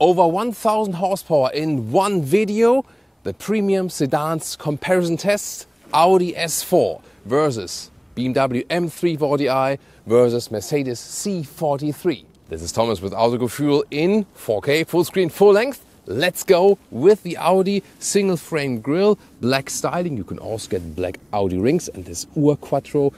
Over 1000 horsepower in one video, the premium sedans comparison test Audi S4 versus BMW M340i versus Mercedes C43. This is Thomas with Autogefühl in 4K, full screen, full length. Let's go with the Audi single frame grille, black styling. You can also get black Audi rings and this Ur Quattro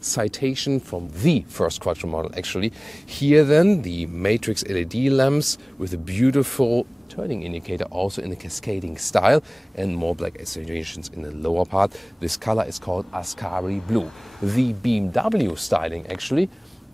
citation from the first Quattro model actually. Here then the matrix LED lamps with a beautiful turning indicator also in a cascading style and more black accentuations in the lower part. This color is called Ascari Blue. The BMW styling actually,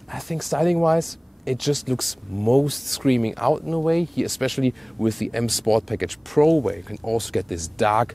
I think styling wise it just looks most screaming out in a way here, especially with the M Sport Package Pro, where you can also get this dark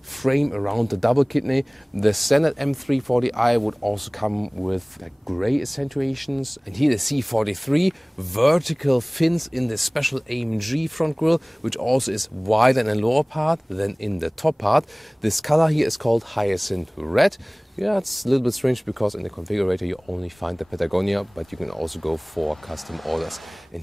frame around the double kidney. The standard M340i would also come with gray accentuations. And here the C43 vertical fins in the special AMG front grille, which also is wider in the lower part than in the top part. This color here is called Hyacinth Red. Yeah, it's a little bit strange because in the configurator you only find the Patagonia, but you can also go for custom orders. And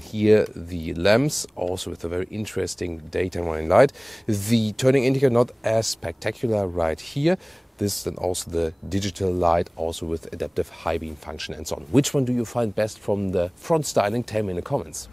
here the lamps, also with a very interesting daytime running light. The turning indicator not as spectacular right here. This and also the digital light, also with adaptive high beam function and so on. Which one do you find best from the front styling? Tell me in the comments.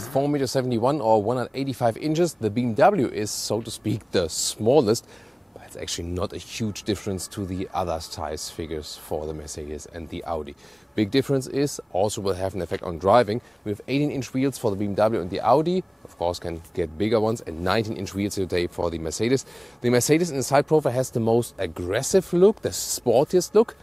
With 4 meter 71 or 185 inches, the BMW is, so to speak, the smallest, but it's actually not a huge difference to the other size figures for the Mercedes and the Audi. Big difference is also will have an effect on driving. We have 18 inch wheels for the BMW and the Audi, of course, can get bigger ones, and 19 inch wheels today for the Mercedes. The Mercedes in the side profile has the most aggressive look, the sportiest look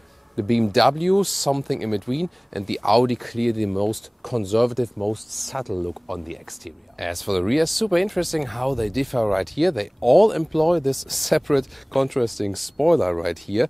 the BMW something in between, and the Audi clearly the most conservative, most subtle look on the exterior. As for the rear, super interesting how they differ right here. They all employ this separate contrasting spoiler right here.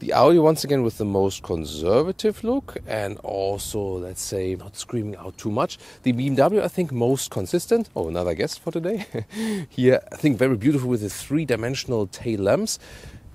The Audi once again with the most conservative look and also let's say not screaming out too much. The BMW I think most consistent. Oh, another guest for today. here I think very beautiful with the three-dimensional tail lamps.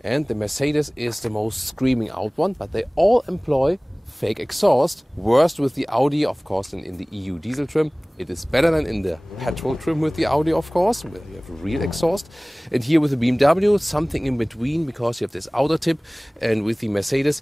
And the Mercedes is the most screaming out one, but they all employ fake exhaust. Worst with the Audi, of course, than in the EU diesel trim. It is better than in the petrol trim with the Audi, of course, where you have real exhaust. And here with the BMW, something in between because you have this outer tip. And with the Mercedes,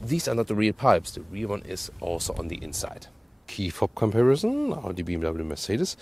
these are not the real pipes. The real one is also on the inside. Key fob comparison, Audi, BMW, Mercedes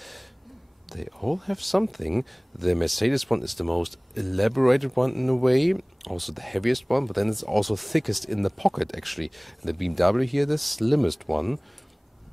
they all have something. The Mercedes one is the most elaborated one in a way, also the heaviest one, but then it's also thickest in the pocket actually. the BMW here, the slimmest one.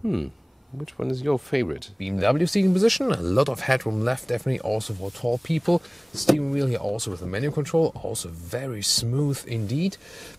Hmm, which one is your favorite? BMW seating position, a lot of headroom left, definitely also for tall people. Steering wheel here also with a manual control, also very smooth indeed.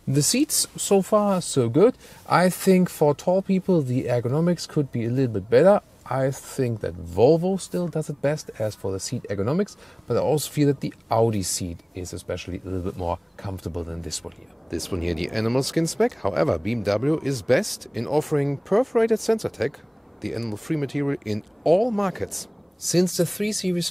The seats so far so good. I think for tall people the ergonomics could be a little bit better. I think that Volvo still does it best as for the seat ergonomics, but I also feel that the Audi seat is especially a little bit more comfortable than this one here. This one here, the animal skin spec. However, BMW is best in offering perforated Sensatec, the animal free material in all markets. Since the 3 Series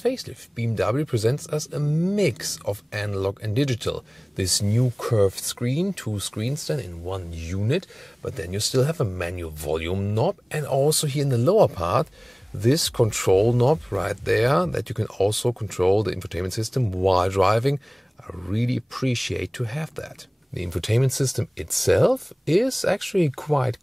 facelift, BMW presents us a mix of analog and digital. This new curved screen, two screens then in one unit, but then you still have a manual volume knob and also here in the lower part, this control knob right there that you can also control the infotainment system while driving. I really appreciate to have that. The infotainment system itself is actually quite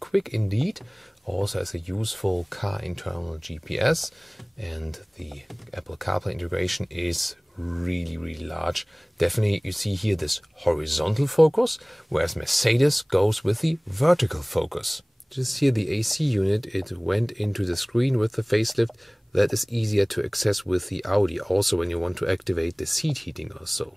quick indeed also has a useful car internal GPS, and the Apple CarPlay integration is really, really large. Definitely, you see here this horizontal focus, whereas Mercedes goes with the vertical focus. Just here, the AC unit, it went into the screen with the facelift. That is easier to access with the Audi, also when you want to activate the seat heating or so,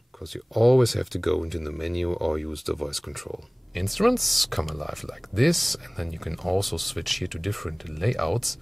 because you always have to go into the menu or use the voice control instruments come alive like this, and then you can also switch here to different layouts.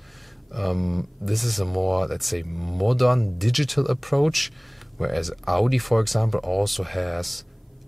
Um, this is a more, let's say, modern digital approach, whereas Audi, for example, also has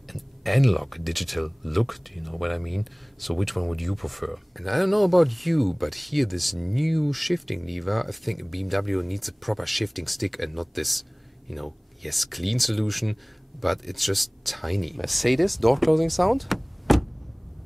an analog digital look. Do you know what I mean? So which one would you prefer? And I don't know about you, but here this new shifting lever, I think BMW needs a proper shifting stick and not this, you know, yes, clean solution, but it's just tiny. Mercedes door closing sound.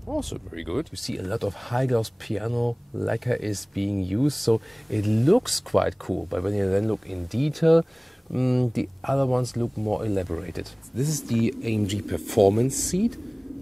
Also very good. You see a lot of high gloss piano lacquer is being used, so it looks quite cool. But when you then look in detail, mm, the other ones look more elaborated. This is the AMG Performance seat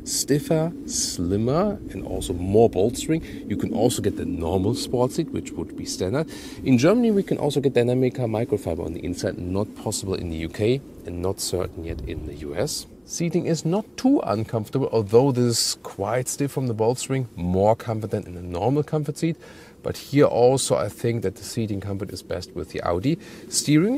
stiffer, slimmer, and also more bolstering. You can also get the normal sport seat, which would be standard. In Germany, we can also get Dinamica microfiber on the inside, not possible in the UK and not certain yet in the US. Seating is not too uncomfortable, although this is quite stiff from the bolstering, more comfort than in a normal comfort seat. But here also I think that the seating comfort is best with the Audi. Steering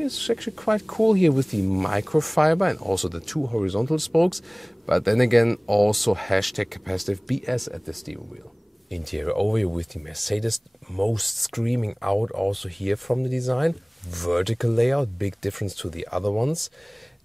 is actually quite cool here with the microfiber and also the two horizontal spokes. But then again also hashtag capacitive BS at the steering wheel. Interior overview with the Mercedes most screaming out also here from the design. Vertical layout, big difference to the other ones.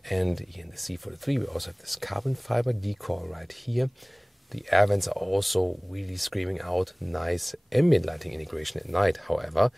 And here in the C43 we also have this carbon fiber decor right here. The air vents are also really screaming out nice ambient lighting integration at night, however.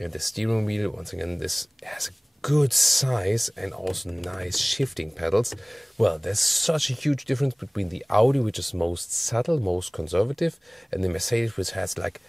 And the steering wheel, once again, this has a good size and also nice shifting pedals. Well, there's such a huge difference between the Audi, which is most subtle, most conservative, and the Mercedes, which has like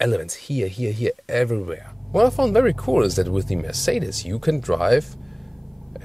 elements here, here, here, everywhere. What I found very cool is that with the Mercedes, you can drive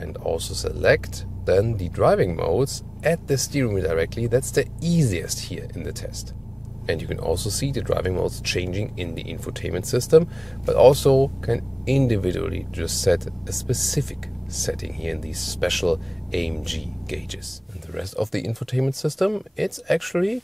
and also select then the driving modes at the steering wheel directly. That's the easiest here in the test. And you can also see the driving modes changing in the infotainment system, but also can individually just set a specific setting here in these special AMG gauges. And the rest of the infotainment system, it's actually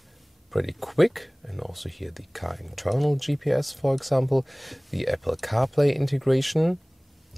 pretty quick. And also here the car internal GPS, for example, the Apple CarPlay integration,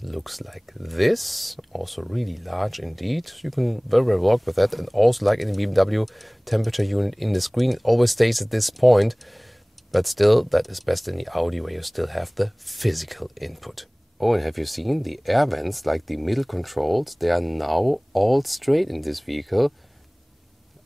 looks like this. Also really large indeed. You can very well work with that. And also like in the BMW temperature unit in the screen always stays at this point. But still, that is best in the Audi where you still have the physical input. Oh, and have you seen the air vents, like the middle controls? They are now all straight in this vehicle.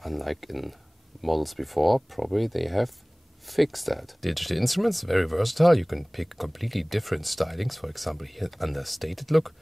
Unlike in models before, probably they have fix that. Digital instruments, very versatile. You can pick completely different stylings. For example, here understated look,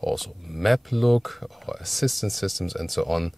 also map look, or assistance systems, and so on.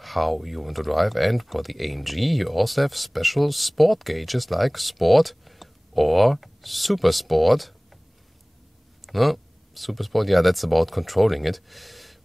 How you want to drive. And for the AMG, you also have special sport gauges like Sport or Super Sport. No, Super Sport, yeah, that's about controlling it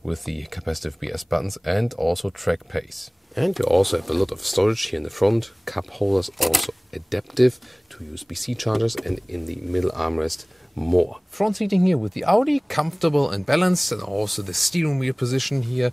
with the capacitive BS buttons and also track pace. And you also have a lot of storage here in the front, cup holders also adaptive to USB-C chargers and in the middle armrest more. Front seating here with the Audi, comfortable and balanced and also the steering wheel position here,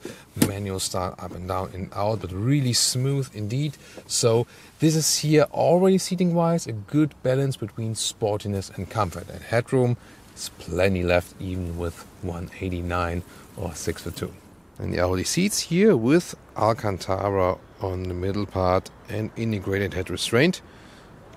manual start up and down and out, but really smooth indeed. So this is here already seating wise a good balance between sportiness and comfort and headroom. There's plenty left even with 189 or 6 foot 2. And the Audi seats here with Alcantara on the middle part and integrated head restraint.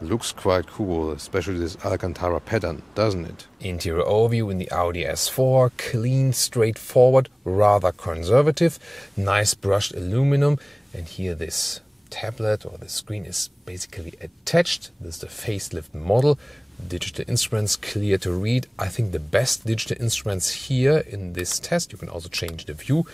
Looks quite cool, especially this Alcantara pattern, doesn't it? Interior overview in the Audi S4, clean, straightforward, rather conservative, nice brushed aluminum, and here this tablet or the screen is basically attached. This is the facelift model digital instruments clear to read. I think the best digital instruments here in this test. You can also change the view.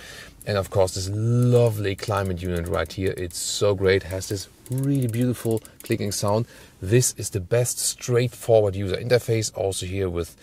And of course, this lovely climate unit right here. It's so great, has this really beautiful clicking sound. This is the best straightforward user interface. Also here with,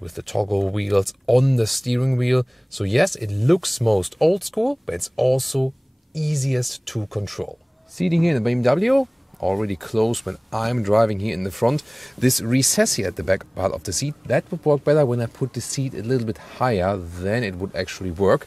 with the toggle wheels on the steering wheel. So yes, it looks most old school, but it's also easiest to control. Seating here in the BMW, already closed when I'm driving here in the front. This recess here at the back part of the seat, that would work better when I put the seat a little bit higher, then it would actually work.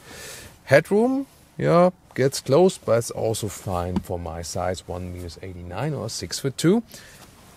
Headroom, yeah, gets close, but it's also fine for my size, 1 meters 89 or 6 foot 2.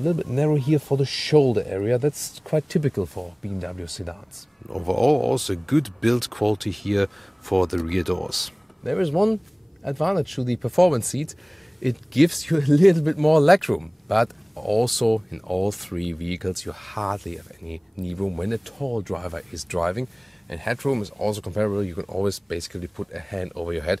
A little bit narrow here for the shoulder area. That's quite typical for BMW sedans. Overall, also good build quality here for the rear doors. There is one advantage to the performance seat it gives you a little bit more legroom. But also in all three vehicles you hardly have any knee room when a tall driver is driving. And headroom is also comparable. You can always basically put a hand over your head.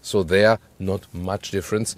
So there, not much difference.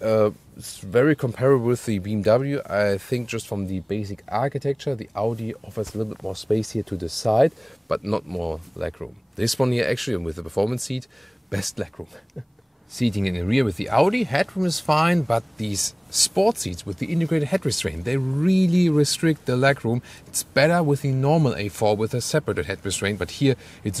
Uh, it's very comparable with the BMW. I think just from the basic architecture, the Audi offers a little bit more space here to the side, but not more legroom. This one here, actually, with the performance seat, best legroom. Seating in the rear with the Audi, headroom is fine, but these sport seats with the integrated head restraint, they really restrict the legroom. It's better with the normal A4 with a separated head restraint, but here it's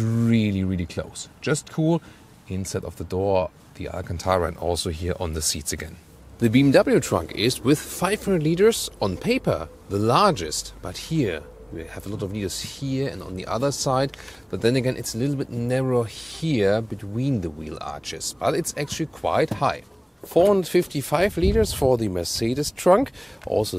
really, really close. Just cool inside of the door, the Alcantara, and also here on the seats again. The BMW trunk is with 500 liters on paper, the largest, but here we have a lot of liters here and on the other side, but then again it's a little bit narrow here between the wheel arches, but it's actually quite high. 455 liters for the Mercedes trunk, also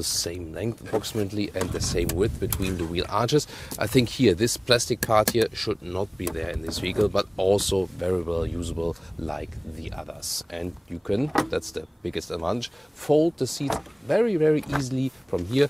same length approximately and the same width between the wheel arches. I think here this plastic part here should not be there in this vehicle, but also very well usable like the others. And you can, that's the biggest advantage, fold the seats very very easily from here.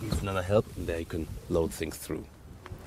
With another help, and there you can load things through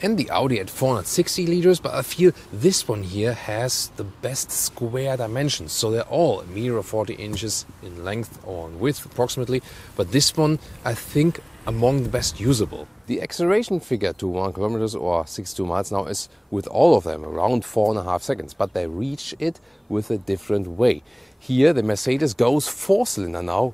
and the Audi at 460 liters, but I feel this one here has the best square dimensions. So they're all a meter or 40 inches in length or in width approximately, but this one I think among the best usable. The acceleration figure to 1 kilometers or 62 miles now is with all of them around four and a half seconds, but they reach it with a different way. Here the Mercedes goes four cylinder now,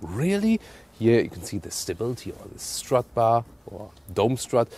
really? Here you can see the stability or the strut bar or dome strut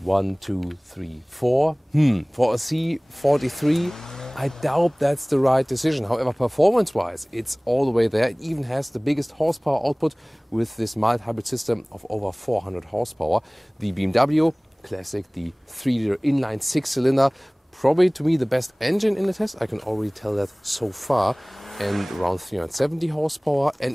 one, two, three, four. Hmm. For a C43, I doubt that's the right decision. However, performance wise, it's all the way there. It even has the biggest horsepower output with this mild hybrid system of over 400 horsepower. The BMW Classic, the 3 liter inline six cylinder, probably to me the best engine in the test. I can already tell that so far. And around 370 horsepower, and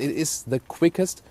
it is the quickest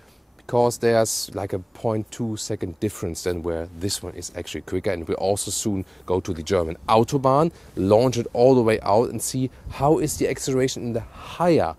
because there's like a 0.2 second difference than where this one is actually quicker. And we'll also soon go to the German Autobahn, launch it all the way out and see how is the acceleration in the higher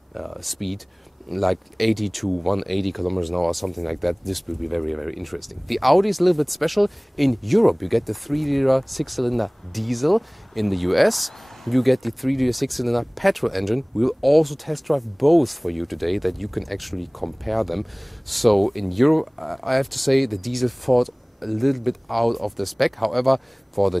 uh, speed like 80 to 180 kilometers an hour or something like that. This will be very, very interesting. The Audi is a little bit special. In Europe, you get the 3 liter 6 cylinder diesel. In the US, you get the 3D6 cylinder petrol engine. We'll also test drive both for you today that you can actually compare them. So in Europe, uh, I have to say the diesel fought a little bit out of the spec. However, for the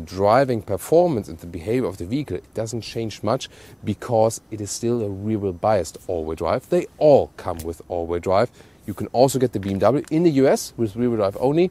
driving performance and the behavior of the vehicle, it doesn't change much because it is still a rear wheel biased all wheel drive. They all come with all wheel drive. You can also get the BMW in the US with rear wheel drive only.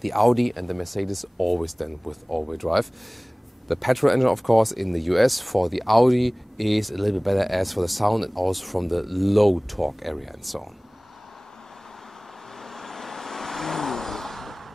The Audi and the Mercedes always then with all wheel drive. The petrol engine, of course, in the US for the Audi is a little bit better as for the sound and also from the low torque area and so on.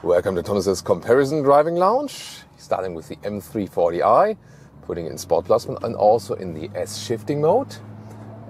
Welcome to Thomas's Comparison Driving Lounge, starting with the M340i, putting it in Sport Plus and also in the S shifting mode.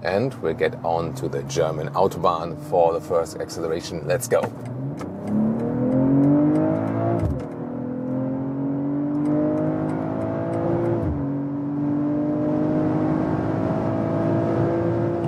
And we'll get on to the German Autobahn for the first acceleration. Let's go.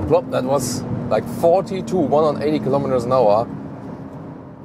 That was like 42, 180 kilometers an hour.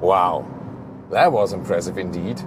Wow, that was impressive indeed.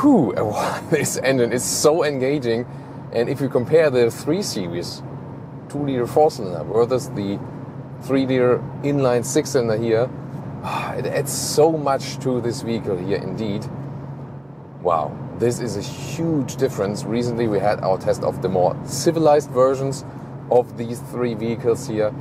Whew, this engine is so engaging. And if you compare the 3 Series 2 liter 4 cylinder uh, versus the 3 liter inline 6 cylinder here, ah, it adds so much to this vehicle here indeed. Wow, this is a huge difference. Recently we had our test of the more civilized versions of these three vehicles here.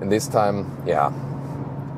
And this time, yeah,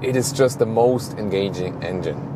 it is just the most engaging engine.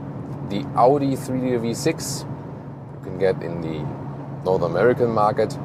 The Audi 3 V6 you can get in the North American market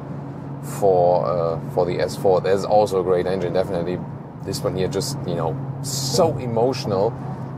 for uh, for the S4. There's also a great engine, definitely. This one here just you know so emotional.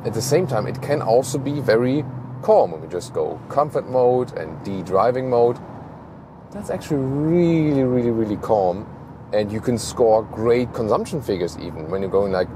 At the same time, it can also be very calm when we just go comfort mode and D driving mode. That's actually really, really, really calm and you can score great consumption figures even when you're going like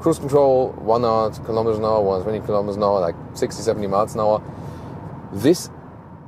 cruise control, 100 kilometers an hour, 120 kilometers an hour, like 60, 70 miles an hour. This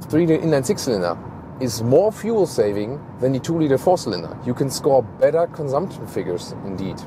3 liter inline 6 cylinder is more fuel saving than the 2 liter 4 cylinder. You can score better consumption figures indeed.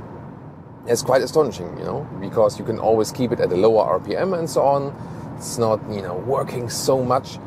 it's quite astonishing, you know, because you can always keep it at a lower RPM and so on. It's not, you know, working so much.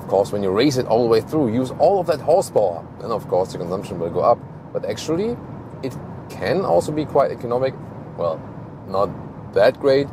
Of course, when you race it all the way through, use all of that horsepower, and of course the consumption will go up. But actually, it can also be quite economic. Well, not that great,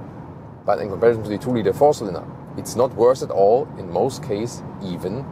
but in comparison to the 2 liter 4 cylinder, it's not worse at all. In most cases, even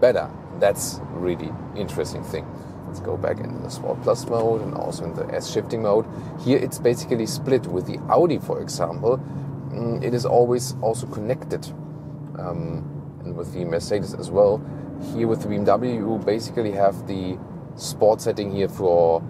better. That's really interesting thing. Let's go back into the Sport Plus mode and also in the S shifting mode. Here it's basically split with the Audi, for example. Mm, it is always also connected, um, and with the Mercedes as well. Here with the BMW, you basically have the sport setting here for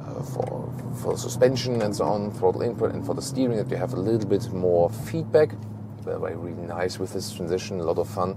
uh, for for suspension and so on, throttle input, and for the steering that you have a little bit more feedback. Way, really nice with this transition, a lot of fun.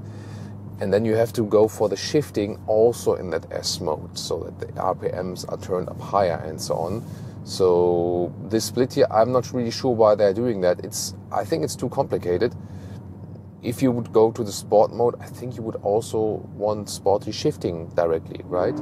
And then you have to go for the shifting also in that S mode so that the RPMs are turned up higher and so on. So this split here, I'm not really sure why they're doing that. It's I think it's too complicated. If you would go to the sport mode, I think you would also want sporty shifting directly, right?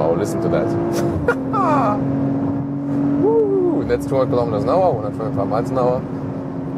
Oh, listen to that. Woo, that's 200 kilometers an hour, 125 miles an hour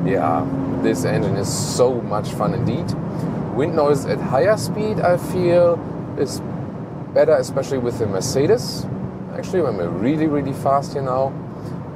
yeah, this engine is so much fun indeed. Wind noise at higher speed, I feel, is better, especially with the Mercedes. Actually, when we're really, really fast here now.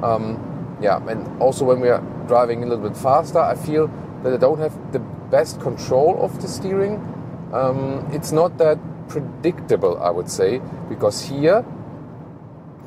Um, yeah, and also when we are driving a little bit faster, I feel that I don't have the best control of the steering. Um, it's not that predictable, I would say, because here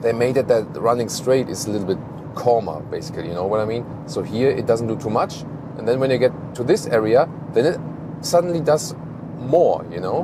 they made it that running straight is a little bit calmer, basically. You know what I mean? So here it doesn't do too much, and then when you get to this area, then it suddenly does more. You know,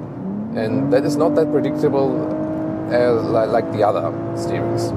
and that is not that predictable as like, like the other steerings.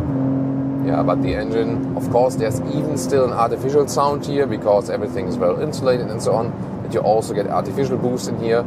Yeah, but the engine, of course, there's even still an artificial sound here because everything is well insulated and so on. But you also get artificial boost in here.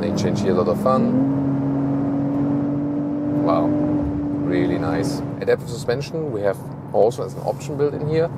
They change here a lot of fun. Wow, really nice adaptive suspension we have also as an option built in here.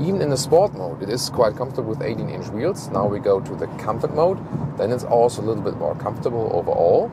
Even in the sport mode, it is quite comfortable with 18 inch wheels. Now we go to the comfort mode, then it's also a little bit more comfortable overall.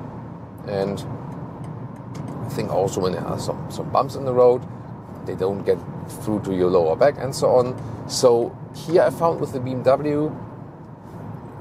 And also when there are some, some bumps in the road, they don't get through to your lower back and so on. So here I found with the BMW,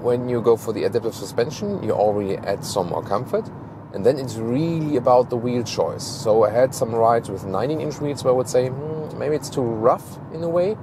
when you go for the adaptive suspension, you already add some more comfort. And then it's really about the wheel choice. So I had some rides with 19 inch wheels where I would say hmm, maybe it's too rough in a way.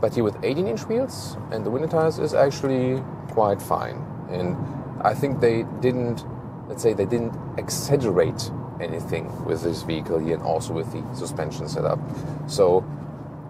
But here with 18 inch wheels and the winter tires is actually quite fine. And I think they didn't, let's say, they didn't exaggerate anything with this vehicle here and also with the suspension setup. So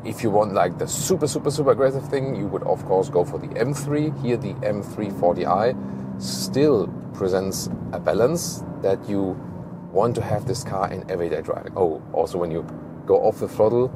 if you want like the super, super, super aggressive thing, you would of course go for the M3. Here the M340i still presents a balance that you want to have this car in everyday driving. Oh, also when you go off the throttle,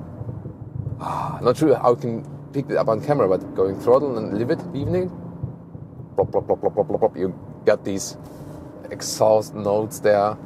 ah, not sure how you can pick it up on camera, but going throttle and leave it, it, plop, plop, plop, plop, plop, plop, plop, you got these exhaust notes there.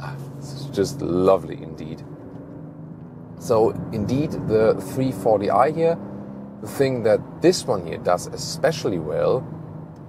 Ah, it's just lovely indeed. So indeed, the 340i here, the thing that this one here does especially well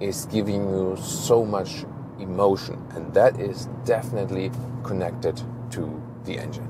is giving you so much emotion, and that is definitely connected to the engine.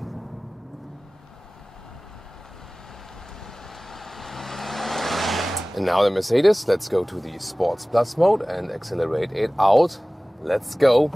And now the Mercedes, let's go to the Sports Plus mode and accelerate it out. Let's go.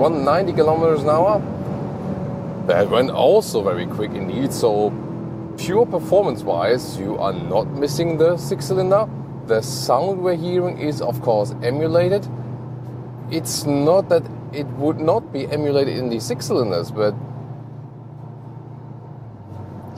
190 kilometers an hour. That went also very quick indeed. So, pure performance wise, you are not missing the six cylinder. The sound we're hearing is, of course, emulated. It's not that it would not be emulated in the six cylinders, but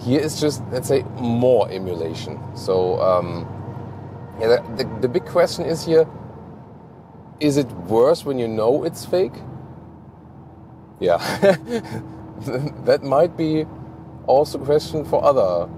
here it's just, let's say, more emulation. So, um, yeah, the, the, the big question is here is it worse when you know it's fake? Yeah, that might be also a question for other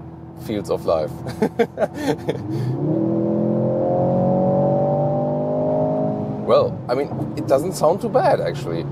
fields of life. Well, I mean, it doesn't sound too bad actually.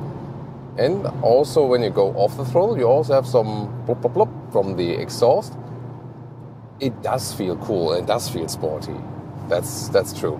And also, when you go off the throttle, you also have some blop, blop, blop from the exhaust. It does feel cool and does feel sporty. That's that's true.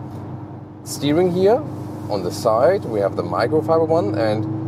Steering here on the side, we have the microfiber one, and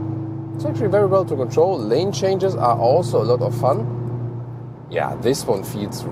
it's actually very well to control. Lane changes are also a lot of fun. Yeah, this one feels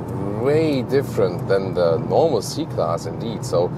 way different than the normal C class, indeed. So,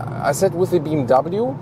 I said with the BMW,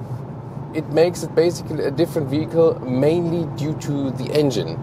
it makes it basically a different vehicle mainly due to the engine.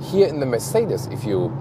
Here in the Mercedes, if you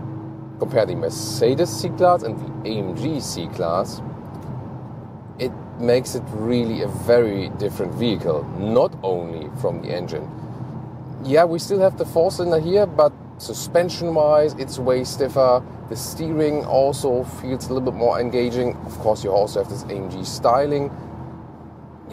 compare the Mercedes C-Class and the AMG C-Class, it makes it really a very different vehicle, not only from the engine. Yeah, we still have the four-cylinder here, but suspension-wise, it's way stiffer. The steering also feels a little bit more engaging. Of course, you also have this AMG styling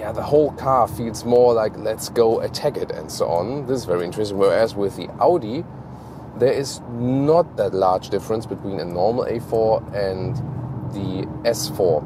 yeah, the whole car feels more like let's go attack it and so on. This is very interesting. Whereas with the Audi, there is not that large difference between a normal A4 and the S4.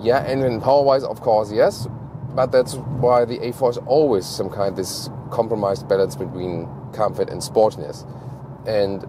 Yeah, and in power wise, of course, yes, but that's why the A4 is always some kind of this compromised balance between comfort and sportiness. And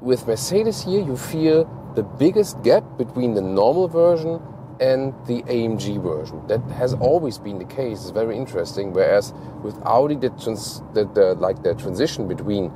with Mercedes here, you feel the biggest gap between the normal version and the AMG version. That has always been the case. It's very interesting. Whereas with Audi, the, trans, the, the, like the transition between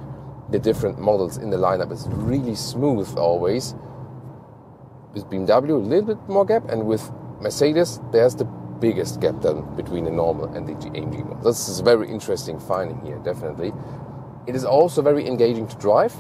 the different models in the lineup is really smooth always. With BMW, a little bit more gap, and with Mercedes, there's the biggest gap then between the normal and the AMG model. This is a very interesting finding here, definitely. It is also very engaging to drive.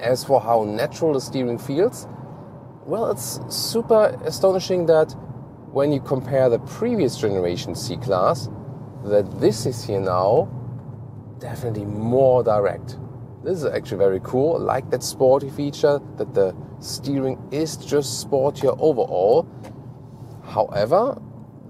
As for how natural the steering feels, well, it's super astonishing that when you compare the previous generation C class, that this is here now definitely more direct. This is actually very cool. I like that sporty feature that the steering is just sportier overall. However,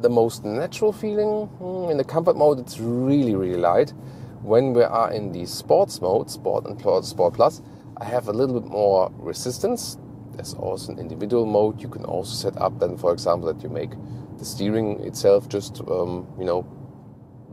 the most natural feeling hmm, in the comfort mode, it's really, really light. When we are in the sports mode, sport and sport plus, I have a little bit more resistance there's also an individual mode. You can also set up then, for example, that you make the steering itself just, um, you know,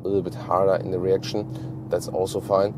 a little bit harder in the reaction. That's also fine.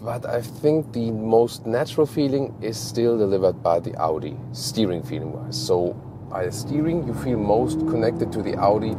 But I think the most natural feeling is still delivered by the Audi, steering feeling wise. So by the steering, you feel most connected to the Audi.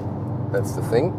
That's the thing.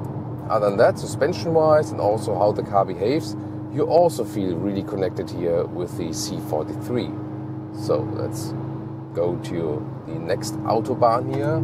Other than that, suspension wise and also how the car behaves, you also feel really connected here with the C43. So let's go to the next autobahn here.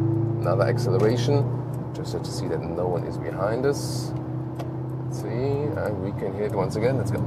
Another acceleration. Just have to see that no one is behind us. Let's see, and we can hear it once again. Let's go.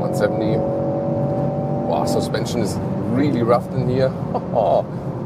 One seventy. Is really rough in here.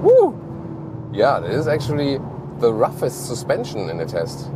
Woo! Yeah, this is actually the roughest suspension in the test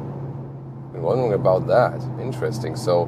been wondering about that. Interesting. So,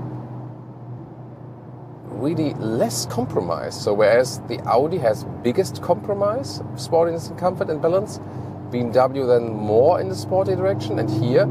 really less compromise. So, whereas the Audi has biggest compromise, sportiness and comfort and balance, BMW then more in the sporty direction, and here,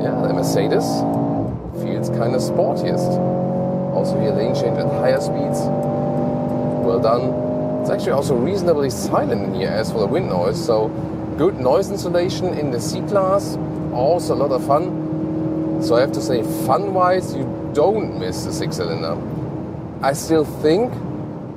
yeah, the Mercedes feels kind of sportiest. Also here lane change at higher speeds. Well done. It's actually also reasonably silent in here as for the wind noise, so good noise insulation in the C class, also a lot of fun. So I have to say, fun wise, you don't miss the six cylinder. I still think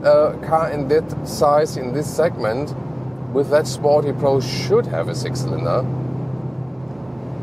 a car in that size, in this segment, with that sporty pro should have a six cylinder.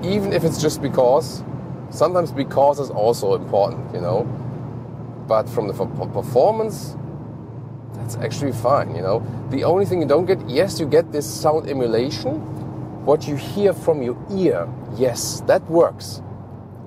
Even if it's just because, sometimes because is also important, you know. But from the performance, that's actually fine, you know. The only thing you don't get, yes, you get this sound emulation. What you hear from your ear, yes, that works.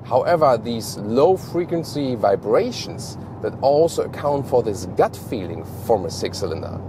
However, these low frequency vibrations that also account for this gut feeling from a six cylinder.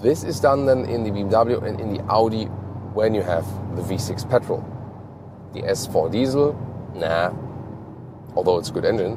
This is done then in the BMW and in the Audi when you have the V6 petrol. The S4 diesel, nah, although it's a good engine.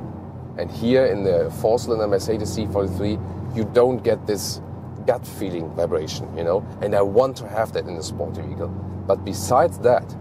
And here in the four cylinder Mercedes C43, you don't get this gut feeling vibration, you know. And I want to have that in a sporty vehicle. But besides that,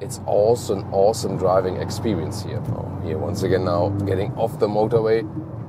it's also an awesome driving experience here. Oh, here once again now getting off the motorway.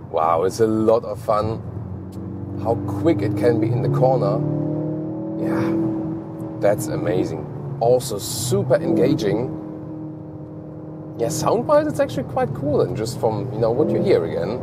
Wow, it's a lot of fun. How quick it can be in the corner. Yeah, that's amazing. Also super engaging. Yeah, sound-wise it's actually quite cool and just from, you know, what you hear again.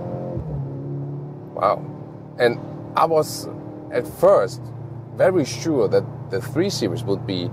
Wow. And I was at first very sure that the 3 Series would be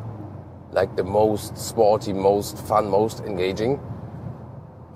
like the most sporty, most fun, most engaging.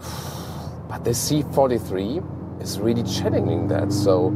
But the C43 is really challenging that. So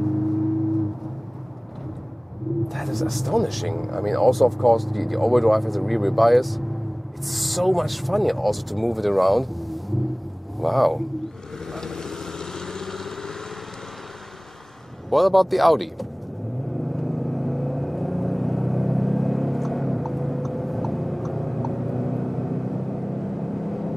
that is astonishing. I mean, also, of course, the, the overdrive has a rear wheel bias. It's so much funnier also to move it around. Wow. What about the Audi?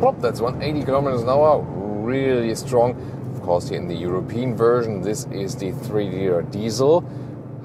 Plop, that's 180 kilometers an hour, really strong. Of course, here in the European version, this is the 3 liter diesel.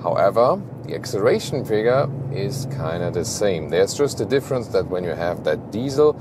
However, the acceleration figure is kind of the same. There's just a difference that when you have that diesel,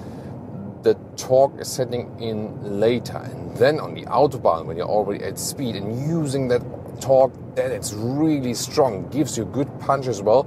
the torque is setting in later. And then on the Autobahn, when you're already at speed and using that torque, then it's really strong, gives you good punch as well.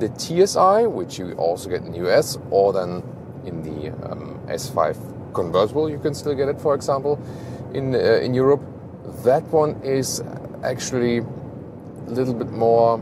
The TSI, which you also get in the US, or then in the um, S5 convertible, you can still get it, for example, in uh, in Europe. That one is actually a little bit more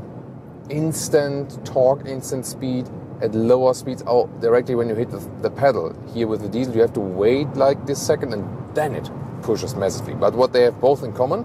instant torque, instant speed at lower speeds oh, directly when you hit the, the, pedal. Here with the diesel, you have to wait like this second and then it pushes massively. But what they have both in common,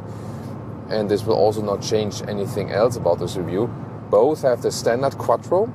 and this will also not change anything else about this review, both have the standard quattro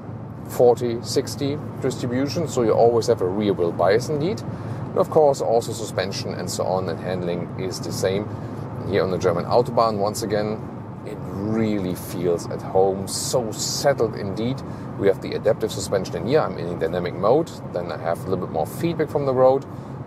40 60 distribution, so you always have a rear wheel bias indeed. And of course, also suspension and so on and handling is the same. Here on the German Autobahn, once again, really feels at home, so settled indeed. We have the adaptive suspension in here. I'm in dynamic mode, then I have a little bit more feedback from the road,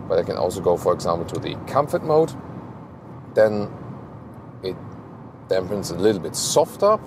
but I can also go, for example, to the comfort mode. Then it dampens a little bit softer.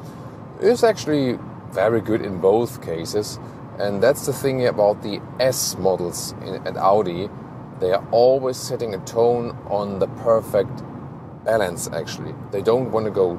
It's actually very good in both cases. And that's the thing about the S models in, at Audi. They are always setting a tone on the perfect balance, actually. They don't want to go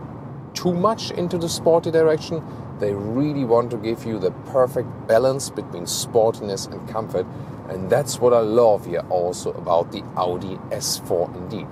too much into the sporty direction. They really want to give you the perfect balance between sportiness and comfort. And that's what I love here also about the Audi S4 indeed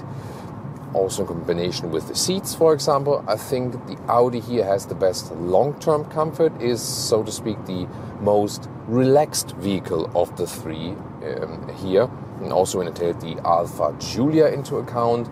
also in combination with the seats, for example. I think the Audi here has the best long-term comfort, is so to speak the most relaxed vehicle of the three um, here. And also when I take the Alfa Giulia into account,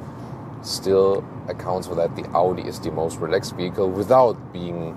still accounts for that the Audi is the most relaxed vehicle without being,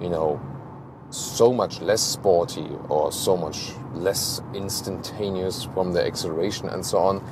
you know, so much less sporty or so much less instantaneous from the acceleration and so on.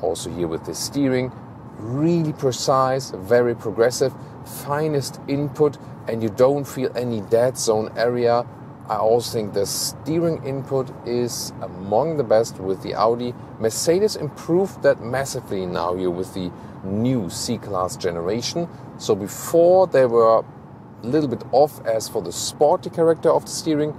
Also here with the steering, really precise, very progressive, finest input, and you don't feel any dead zone area. I also think the steering input is among the best with the Audi. Mercedes improved that massively now here with the new C Class generation. So before they were a little bit off as for the sporty character of the steering,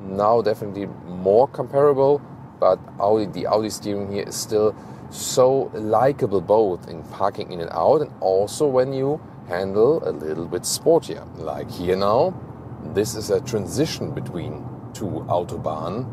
now definitely more comparable. But Audi, the Audi steering here is still so likable both in parking in and out and also when you handle a little bit sportier. Like here now, this is a transition between two autobahns.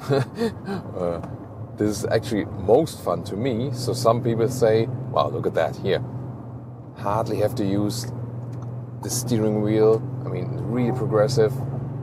uh, this is actually most fun to me. So some people say, wow, look at that here. Hardly have to use the steering wheel. I mean, really progressive,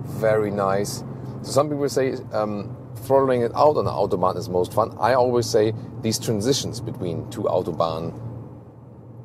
very nice. So some people say um, throttling it out on the autobahn is most fun. I always say these transitions between two autobahn,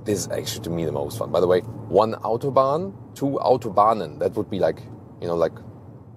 this is actually to me the most fun. By the way, one autobahn, two autobahnen, that would be like, you know, like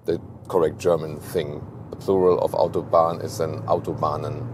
the correct German thing. Plural of autobahn is an autobahnen,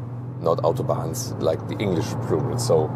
not autobahns like the English plural. So,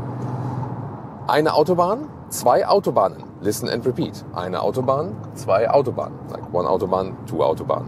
eine Autobahn, zwei Autobahnen. Listen and repeat. Eine Autobahn, zwei Autobahnen. Like one Autobahn, two Autobahn.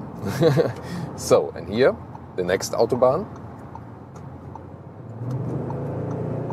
so, and here, the next Autobahn.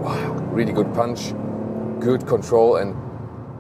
Wow, really good punch, good control, and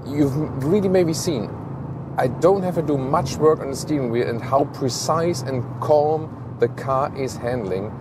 you've really maybe seen I don't have to do much work on the steering wheel and how precise and calm the car is handling.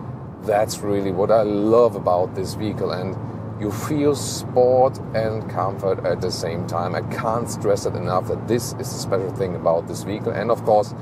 That's really what I love about this vehicle and you feel sport and comfort at the same time. I can't stress it enough that this is the special thing about this vehicle. And of course,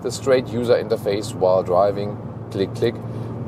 the straight user interface while driving, click, click.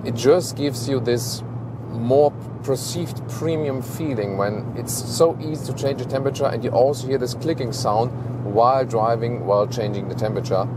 It just gives you this more perceived premium feeling when it's so easy to change the temperature and you also hear this clicking sound while driving, while changing the temperature.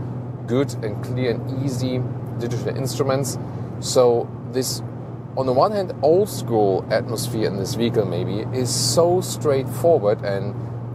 Good and clear and easy digital instruments. So this on the one hand, old school atmosphere in this vehicle maybe is so straightforward and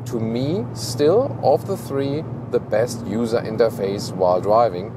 to me, still of the three, the best user interface while driving.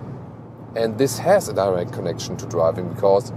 And this has a direct connection to driving because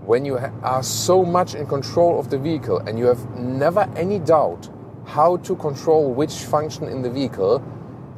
when you are so much in control of the vehicle and you have never any doubt how to control which function in the vehicle,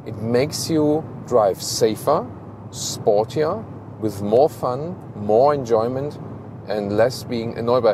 it makes you drive safer, sportier, with more fun, more enjoyment, and less being annoyed by,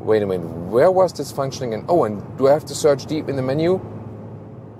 wait a minute, where was this functioning? And oh, and do I have to search deep in the menu?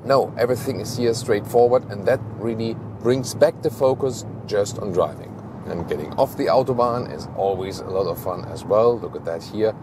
No, everything is here straightforward, and that really brings back the focus just on driving. And getting off the Autobahn is always a lot of fun as well. Look at that here.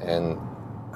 And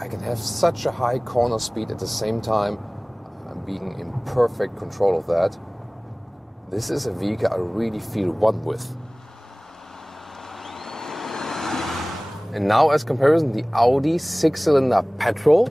I can have such a high corner speed at the same time. I'm being in perfect control of that. This is a vehicle I really feel one with. And now, as comparison, the Audi six cylinder petrol.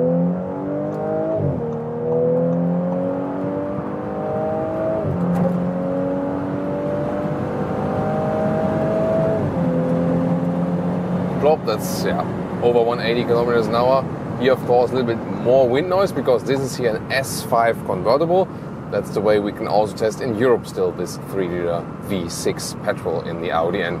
That's yeah, over 180 kilometers an hour. Here, of course, a little bit more wind noise because this is here an S5 convertible. That's the way we can also test in Europe still this 3 liter V6 petrol in the Audi. And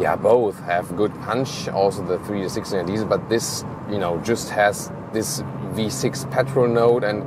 yeah, both have good punch. Also the 3 to 6 diesel, but this, you know, just has this V6 petrol note and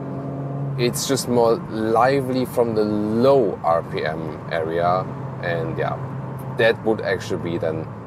it's just more lively from the low RPM area. And yeah, that would actually be then the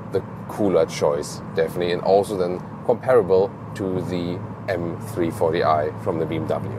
cooler choice, definitely, and also then comparable to the M340i from the BMW.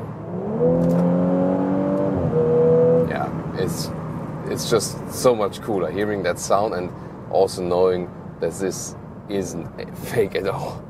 Yeah, it's it's just so much cooler hearing that sound and also knowing that this isn't fake at all.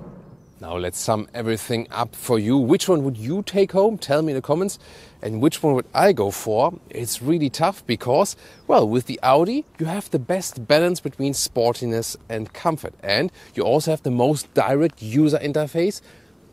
Now let's sum everything up for you. Which one would you take home? Tell me in the comments. And which one would I go for? It's really tough because, well, with the Audi, you have the best balance between sportiness and comfort. And you also have the most direct user interface.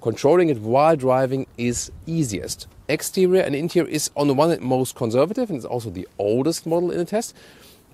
Controlling it while driving is easiest. Exterior and interior is on the one hand most conservative and it's also the oldest model in the test.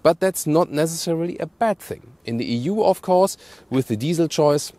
But that's not necessarily a bad thing. In the EU, of course, with the diesel choice,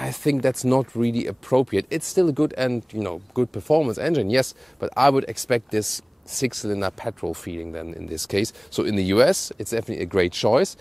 I think that's not really appropriate. It's still a good and you know good performance engine, yes, but I would expect this six-cylinder petrol feeling then in this case. So in the US, it's definitely a great choice,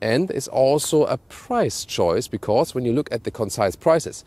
and it's also a price choice because when you look at the concise prices,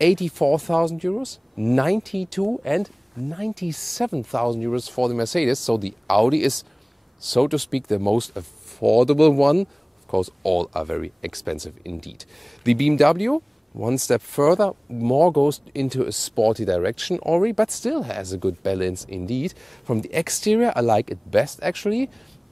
84,000 euros, 92 and 97,000 euros for the Mercedes. So the Audi is, so to speak, the most affordable one. Of course, all are very expensive indeed. The BMW one step further, more goes into a sporty direction already, but still has a good balance indeed. From the exterior, I like it best actually.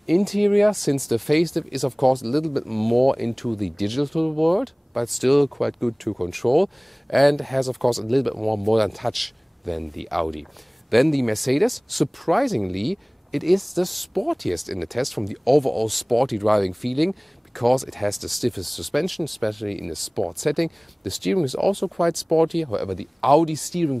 Interior, since the facelift is of course a little bit more into the digital world, but still quite good to control, and has of course a little bit more modern touch than the Audi. Then the Mercedes, surprisingly, it is the sportiest in the test from the overall sporty driving feeling because it has the stiffest suspension, especially in a sport setting. The steering is also quite sporty, however, the Audi steering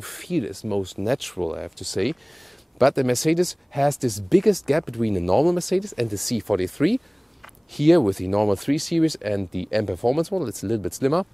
feel is most natural, I have to say. But the Mercedes has this biggest gap between the normal Mercedes and the C43. Here, with the normal 3 Series and the M Performance model, it's a little bit slimmer.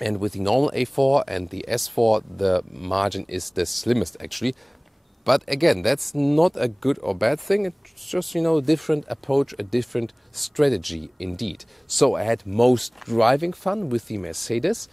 And with the normal A4 and the S4, the margin is the slimmest actually. But again, that's not a good or bad thing. It's just, you know, a different approach, a different strategy indeed. So I had most driving fun with the Mercedes,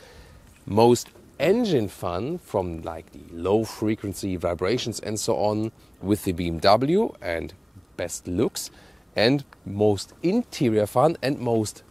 most engine fun from like the low frequency vibrations and so on with the BMW and best looks, and most interior fun and most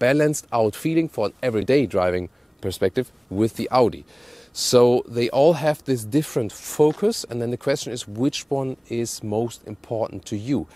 balanced out feeling for an everyday driving perspective with the Audi. So they all have this different focus, and then the question is which one is most important to you.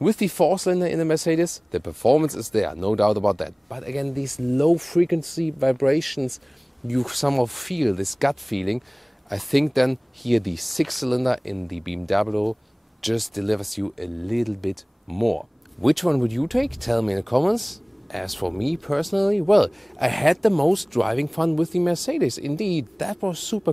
With the four cylinder in the Mercedes, the performance is there, no doubt about that. But again, these low frequency vibrations you somehow feel, this gut feeling, I think then here the six cylinder in the BMW just delivers you a little bit more. Which one would you take? Tell me in the comments. As for me personally, well, I had the most driving fun with the Mercedes. Indeed, that was super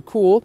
cool.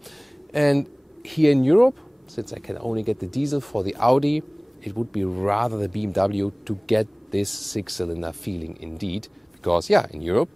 And here in Europe, since I can only get the diesel for the Audi, it would be rather the BMW to get this six cylinder feeling indeed. Because, yeah, in Europe,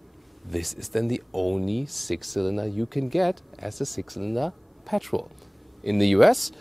this is then the only six cylinder you can get as a six cylinder petrol. In the US,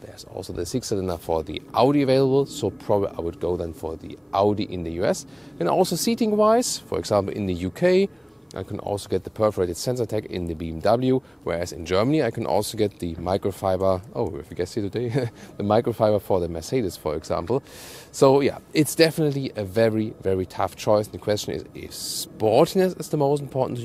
there's also the six cylinder for the Audi available, so probably I would go then for the Audi in the US. And also seating wise, for example, in the UK, I can also get the perforated Sensatec in the BMW, whereas in Germany I can also get the microfiber. Oh, if you guess here today, the microfiber for the Mercedes, for example. So yeah, it's definitely a very very tough choice. The question is, if sportiness is the most important to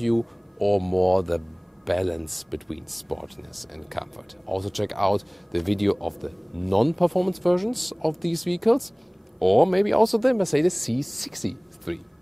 you, or more the balance between sportiness and comfort. Also check out the video of the non-performance versions of these vehicles, or maybe also the Mercedes C63.